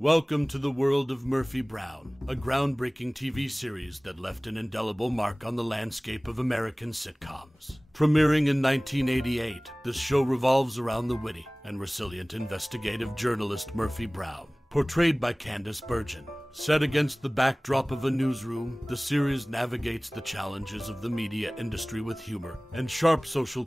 Welcome to the world of Murphy Brown, a groundbreaking TV series that left an indelible mark on the landscape of American sitcoms. Premiering in 1988, this show revolves around the witty and resilient investigative journalist Murphy Brown, portrayed by Candice Bergen. Set against the backdrop of a newsroom, the series navigates the challenges of the media industry with humor and sharp social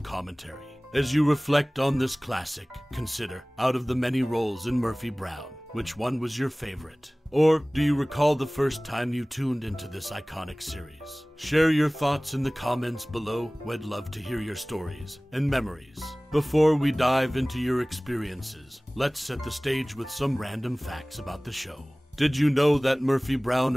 commentary. As you reflect on this classic, consider, out of the many roles in Murphy Brown, which one was your favorite? Or do you recall the first time you tuned into this iconic series? Share your thoughts in the comments below. We'd love to hear your stories and memories. Before we dive into your experiences, let's set the stage with some random facts about the show. Did you know that Murphy Brown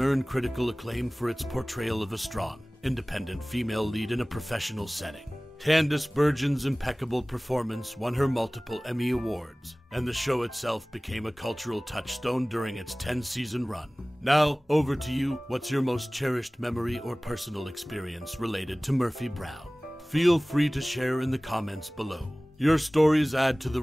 earned critical acclaim for its portrayal of a strong, independent female lead in a professional setting? Candice Bergen's impeccable performance won her multiple Emmy Awards, and the show itself became a cultural touchstone during its 10 season run. Now, over to you. What's your most cherished memory or personal experience related to Murphy Brown? Feel free to share in the comments below. Your stories add to the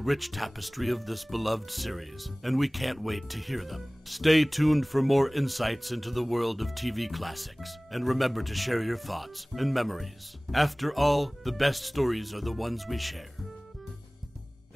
rich tapestry of this beloved series, and we can't wait to hear them. Stay tuned for more insights into the world of TV classics, and remember to share your thoughts and memories. After all, the best stories are the ones we share.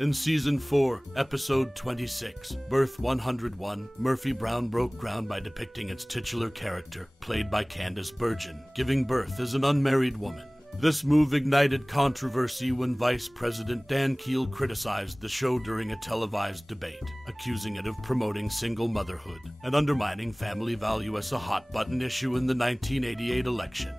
In Season 4, Episode 26, Birth 101, Murphy Brown broke ground by depicting its titular character, played by Candice Bergen, giving birth as an unmarried woman. This move ignited controversy when Vice President Dan Quayle criticized the show during a televised debate, accusing it of promoting single motherhood and undermining family value as a hot button issue in the 1988 election.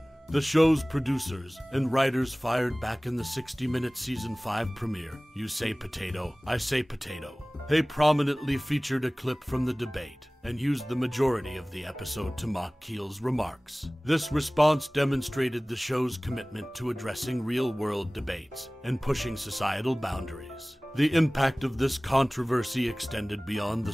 The show's producers and writers fired back in the 60 minute season 5 premiere, You Say Potato, I Say Potato. They prominently featured a clip from the debate and used the majority of the episode to mock Quayle's remarks. This response demonstrated the show's commitment to addressing real world debates and pushing societal boundaries. The impact of this controversy extended beyond the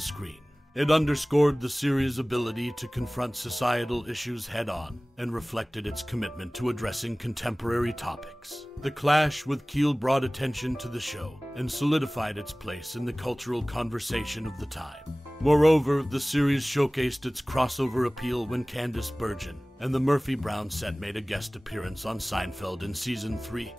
screen. It underscored the series' ability to confront societal issues head on and reflected its commitment to addressing contemporary topics. The clash with Quayle brought attention to the show and solidified its place in the cultural conversation of the time. Moreover, the series showcased its crossover appeal when Candice Bergen and the Murphy Brown set made a guest appearance on Seinfeld in Season 3,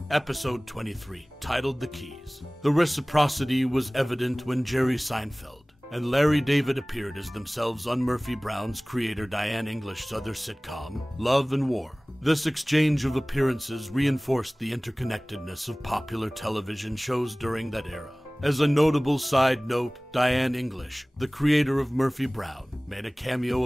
Episode 23, titled The Keys. The reciprocity was evident when Jerry Seinfeld and Larry David appeared as themselves on Murphy Brown's creator Diane English's other sitcom, Love and War. This exchange of appearances reinforced the interconnectedness of popular television shows during that era. As a notable side note, Diane English, the creator of Murphy Brown, made a cameo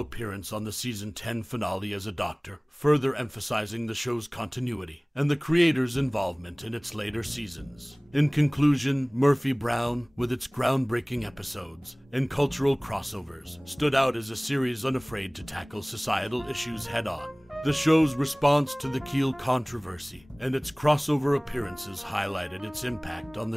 appearance on the season 10 finale as a doctor, further emphasizing the show's continuity and the creator's involvement in its later seasons. In conclusion, Murphy Brown, with its groundbreaking episodes and cultural crossovers, stood out as a series unafraid to tackle societal issues head on. The show's response to the Quayle controversy and its crossover appearances highlighted its impact on the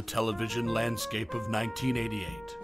television landscape of 1988.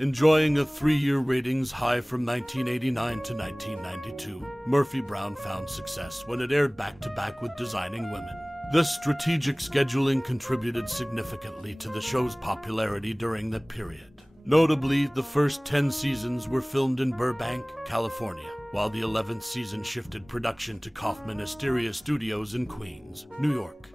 Enjoying a three year ratings high from 1989 to 1992, Murphy Brown found success when it aired back to back with Designing Women. This strategic scheduling contributed significantly to the show's popularity during that period. Notably, the first 10 seasons were filmed in Burbank, California, while the 11th season shifted production to Kaufman Astoria Studios in Queens, New York.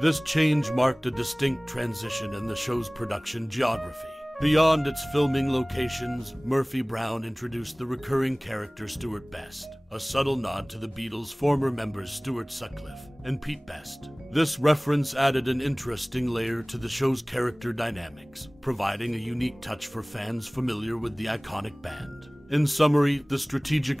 This change marked a distinct transition in the show's production geography. Beyond its filming locations, Murphy Brown introduced the recurring character Stuart Best, a subtle nod to the Beatles' former members Stuart Sutcliffe and Pete Best. This reference added an interesting layer to the show's character dynamics, providing a unique touch for fans familiar with the iconic band. In summary, the strategic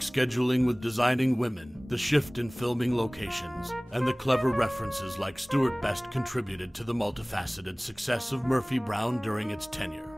scheduling with designing women, the shift in filming locations, and the clever references like Stuart Best contributed to the multifaceted success of Murphy Brown during its tenure.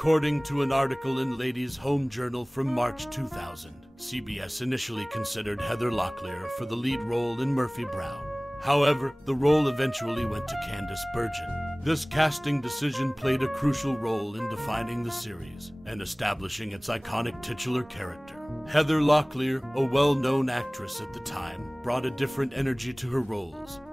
According to an article in Ladies' Home Journal from March 2000, CBS initially considered Heather Locklear for the lead role in Murphy Brown. However, the role eventually went to Candice Bergen. This casting decision played a crucial role in defining the series and establishing its iconic titular character. Heather Locklear, a well known actress at the time, brought a different energy to her roles,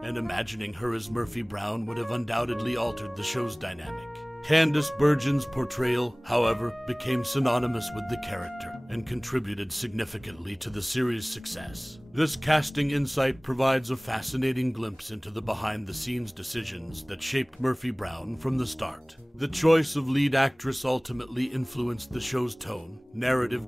and imagining her as Murphy Brown would have undoubtedly altered the show's dynamic. Candice Bergen's portrayal, however, became synonymous with the character and contributed significantly to the series' success. This casting insight provides a fascinating glimpse into the behind the scenes decisions that shaped Murphy Brown from the start. The choice of lead actress ultimately influenced the show's tone, narrative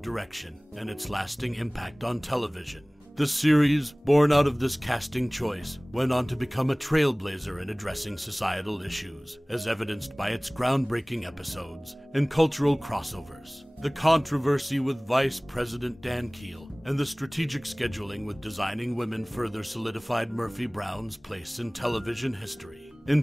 direction, and its lasting impact on television. The series, born out of this casting choice, went on to become a trailblazer in addressing societal issues, as evidenced by its groundbreaking episodes and cultural crossovers. The controversy with Vice President Dan Quayle and the strategic scheduling with designing women further solidified Murphy Brown's place in television history. In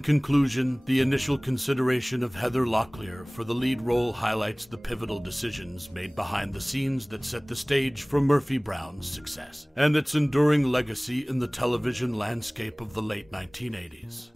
conclusion, the initial consideration of Heather Locklear for the lead role highlights the pivotal decisions made behind the scenes that set the stage for Murphy Brown's success and its enduring legacy in the television landscape of the late 1980s.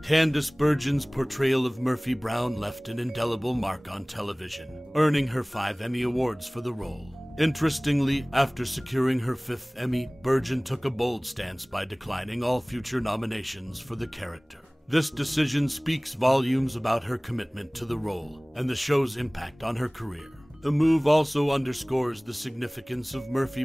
Candice Bergen's portrayal of Murphy Brown left an indelible mark on television, earning her five Emmy Awards for the role. Interestingly, after securing her fifth Emmy, Bergen took a bold stance by declining all future nominations for the character. This decision speaks volumes about her commitment to the role and the show's impact on her career. The move also underscores the significance of Murphy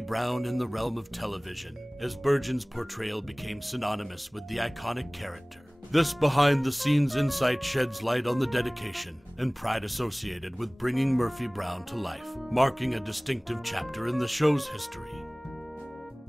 Brown in the realm of television, as Bergen's portrayal became synonymous with the iconic character. This behind the scenes insight sheds light on the dedication and pride associated with bringing Murphy Brown to life, marking a distinctive chapter in the show's history.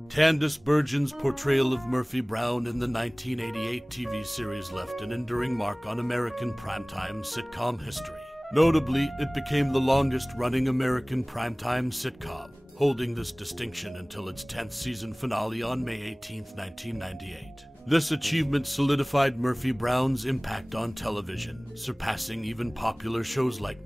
Candice Bergen's portrayal of Murphy Brown in the 1988 TV series left an enduring mark on American primetime sitcom history. Notably, it became the longest running American primetime sitcom, holding this distinction until its 10th season finale on May 18, 1998. This achievement solidified Murphy Brown's impact on television, surpassing even popular shows like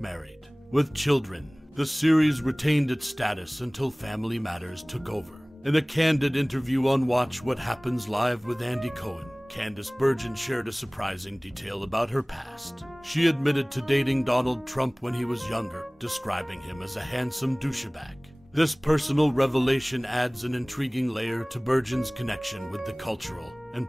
Married. With children, the series retained its status until Family Matters took over. In a candid interview on Watch What Happens Live with Andy Cohen, Candice Bergen shared a surprising detail about her past. She admitted to dating Donald Trump when he was younger, describing him as a handsome douchebag. This personal revelation adds an intriguing layer to Bergen's connection with the cultural and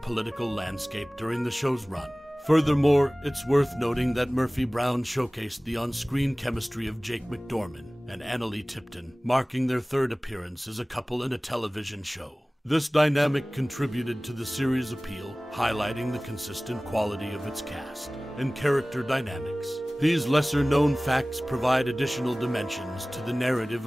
political landscape during the show's run. Furthermore, it's worth noting that Murphy Brown showcased the on screen chemistry of Jake McDorman and Analeigh Tipton, marking their third appearance as a couple in a television show. This dynamic contributed to the series' appeal, highlighting the consistent quality of its cast and character dynamics. These lesser known facts provide additional dimensions to the narrative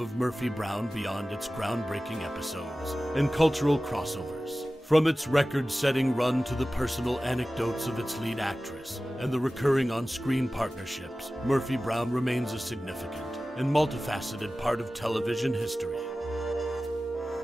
of Murphy Brown beyond its groundbreaking episodes and cultural crossovers. From its record setting run to the personal anecdotes of its lead actress and the recurring on screen partnerships, Murphy Brown remains a significant and multifaceted part of television history.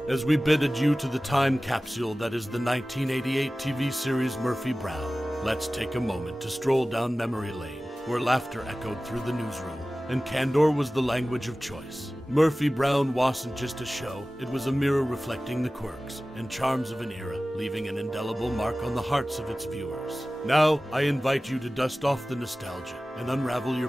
As we bid adieu to the time capsule that is the 1988 TV series Murphy Brown, let's take a moment to stroll down memory lane, where laughter echoed through the newsroom, and candor was the language of choice. Murphy Brown wasn't just a show, it was a mirror reflecting the quirks and charms of an era, leaving an indelible mark on the hearts of its viewers. Now, I invite you to dust off the nostalgia and unravel your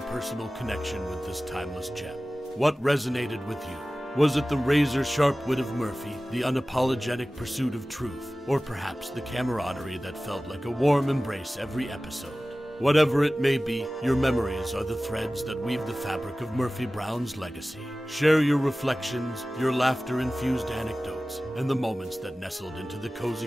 personal connection with this timeless gem. What resonated with you? Was it the razor sharp wit of Murphy, the unapologetic pursuit of truth, or perhaps the camaraderie that felt like a warm embrace every episode? Whatever it may be, your memories are the threads that weave the fabric of Murphy Brown's legacy. Share your reflections, your laughter infused anecdotes, and the moments that nestled into the cozy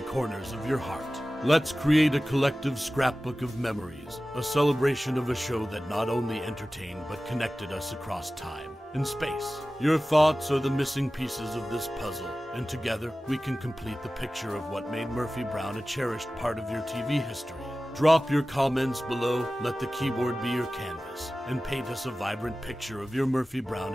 corners of your heart. Let's create a collective scrapbook of memories, a celebration of a show that not only entertained but connected us across time and space. Your thoughts are the missing pieces of this puzzle, and together we can complete the picture of what made Murphy Brown a cherished part of your TV history. Drop your comments below, let the keyboard be your canvas, and paint us a vibrant picture of your Murphy Brown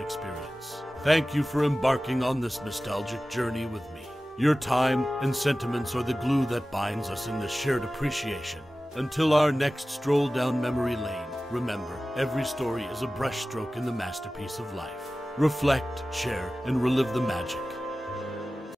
experience. Thank you for embarking on this nostalgic journey with me. Your time and sentiments are the glue that binds us in this shared appreciation. Until our next stroll down memory lane, remember, every story is a brushstroke in the masterpiece of life. Reflect, share, and relive the magic.